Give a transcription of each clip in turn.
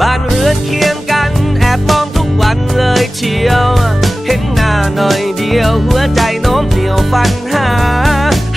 บ้านเรือนเคียงกัน แอบมองทุกวันเลยเชียว เห็นหน้าหน่อยเดียว หัวใจโน้มเหนียวฟันหา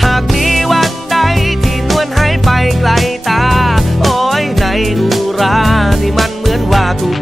หากมีวันใดที่นวลหายไปไกลตา โอ้ยในอุรา นี่มันเหมือนว่าถูก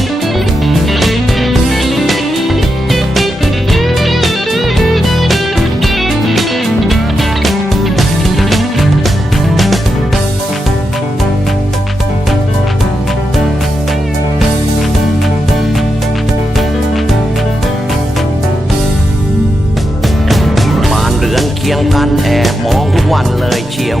เชียว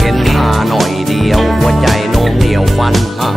เห็นหาหน่อยเดียว หัวใจโน้มเหนียวฟันหา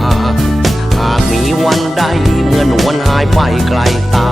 หากมีวันใดเมื่อนวลหายไปไกลตา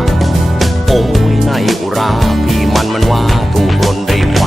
โอ้ยในอุราพี่มันมันว่าถูกรนได้ไฟ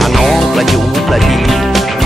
ถ้าน้องกระจุกระดี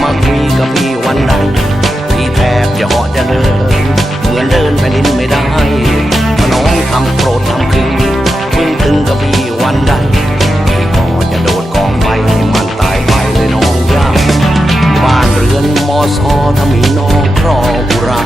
มาคุยกับพี่วันใดพี่แทบจะเหาะจะเดินเหมือนเดินแผ่นดินไม่ได้ รือนมอถ้ามีน้องครองอุรา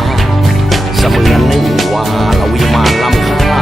เสมือนหนึ่งว่าละวิมานลำค่า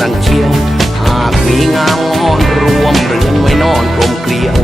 นั่นเชียวหากมีงามงอนรวมเรือนไว้นอนกลมเกลียว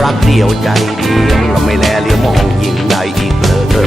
รักเดียวใจเดียวเราไม่แลเลียวมองยิ่งใดอีกเลย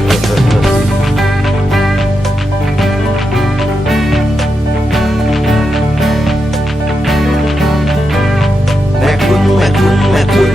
แม่คุณแม่คุณแม่คุณ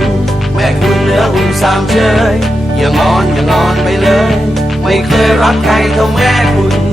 แม่คุณเหลือหุ่นสามเชย อย่างอนอย่างอนไปเลย ไม่เคยรักใครเท่าแม่คุณ